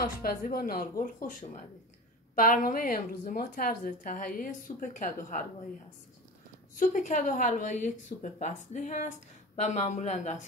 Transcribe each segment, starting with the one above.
آشپزی با نارگل خوش اومدید. برنامه امروز ما طرز تهیه سوپ کدو حلوایی هست. سوپ کدو حلوایی یک سوپ فصلی هست و معمولا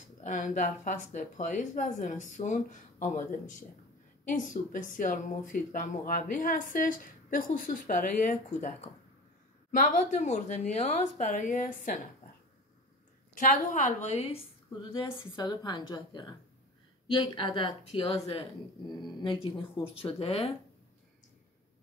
در فصل پاییز و زمستون آماده میشه. این سوپ بسیار مفید و مقوی هستش به خصوص برای کودکان. مواد مورد نیاز برای سه نفر. کدو حلوایی حدود 350 گرم. یک عدد پیاز نگینی خورد شده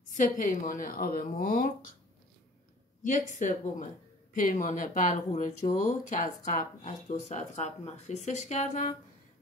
سه پیمانه آب مرغ یک سوم پیمانه بلغور جو که از قبل از دو ساعت قبل من خیسش کردم.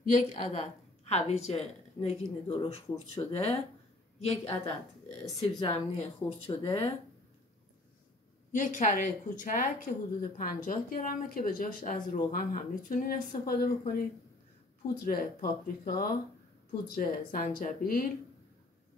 یک عدد هویج نگینی درشت خورد شده یک عدد سیب زمینی خورد شده. یک کره کوچک که حدود 50 گرمه که به جاش از روغن هم می‌تونید استفاده بکنید پودر پاپریکا پودر زنجبیل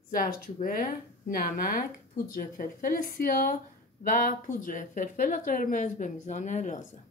زرچوبه نمک پودر فلفل سیاه و پودر فلفل قرمز به میزان لازم.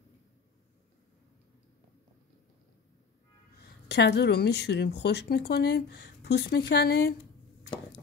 کدو رو میشوریم خشک می‌کنیم پوست می‌کنیم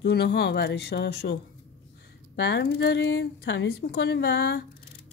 دونه ها و ریشه هاشو بر میداریم تمیز می‌کنیم و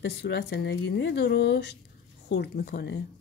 به صورت نگینی درشت خورد می‌کنیم.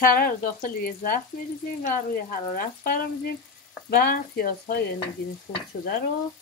کره رو داخل یه ظرف میریزیم و روی حرارت قرار میدیم و پیازهای نگینی خورد شده رو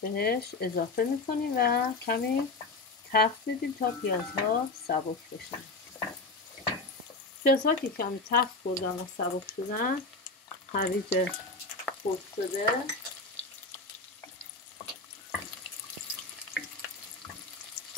بهش اضافه می‌کنیم و کمی تفت میدیم تا پیازها سبک بشن. پیازها که کمی تفت خوردن و سبک شدن هویج خورد شده.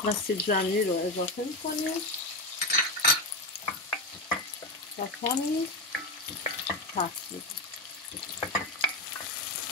و سیب زمینی رو اضافه می‌کنیم. کمی تفت میدیم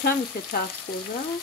کمی که تفت خوردن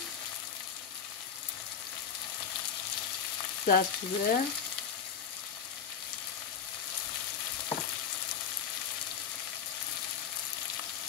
زرچوبه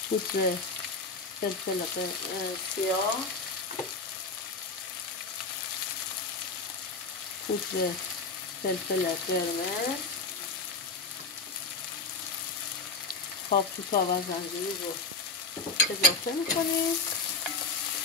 پودر فلفل سیاه. پودر فلفل قرمز. پاپریکا و زنجبیل رو اضافه می‌کنیم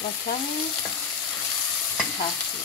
و کمی تفت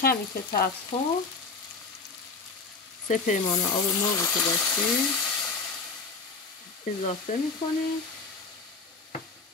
کمی که کن سه پیمان آب مرغ که داشتیم اضافه می‌کنیم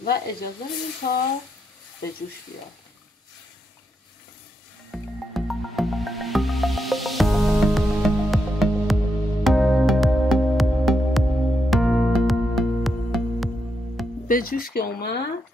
و اجازه میدیم تا به جوش بیاد. به جوش که اومد.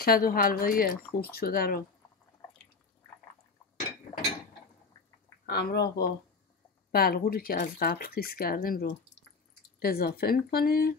کدو حلوایی خوب شده رو. همراه با بلغوری که از قبل خیس کردیم رو اضافه می‌کنیم.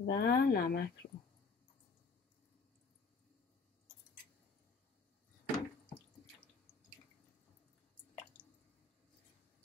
و نمک رو.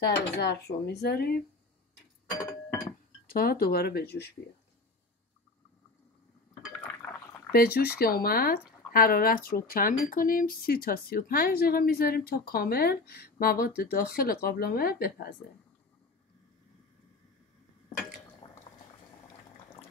در ظرف رو می‌ذاریم تا دوباره به جوش بیاد. به جوش که اومد حرارت رو کم می‌کنیم سی تا سی و پنج دقیقه می‌ذاریم تا کامل مواد داخل قابلمه بپزه.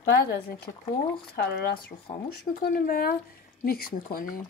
بعد از اینکه پخت حرارت رو خاموش می‌کنیم و میکس می‌کنیم.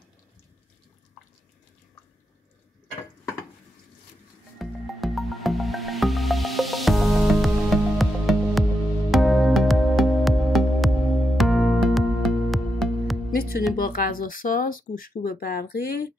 می‌تونیم با غذا ساز گوشکوب برقی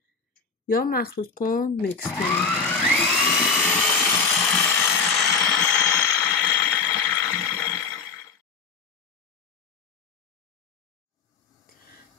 یا مخلوط کن میکس کنیم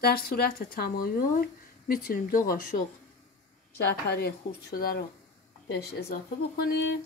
در صورت تمایل می‌تونیم دو قاشق جعفری خورد شده رو بهش اضافه بکنیم.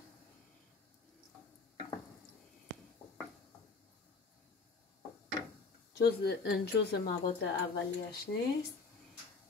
جز, جز مواد اولیش نیست.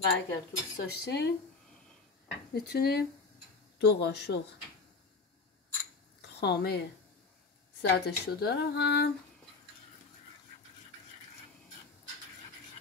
و اگر دوست داشتین می‌تونیم دو قاشق. خامه زده شده رو هم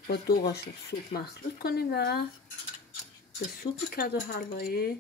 با دو قاشق سوپ مخلوط کنیم و به سوپ کدو حلوایی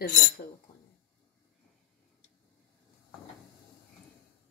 اضافه بکنیم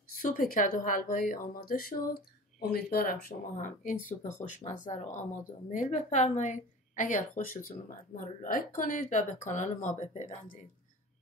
سوپ کدو حلوایی آماده شد. امیدوارم شما هم این سوپ خوشمزه رو آماده و میل بفرمایید. اگر خوشتون اومد ما رو لایک کنید و به کانال ما بپیوندید.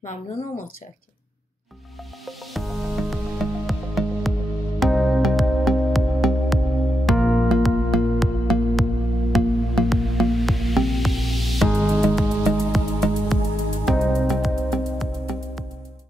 ممنون و متشکرم.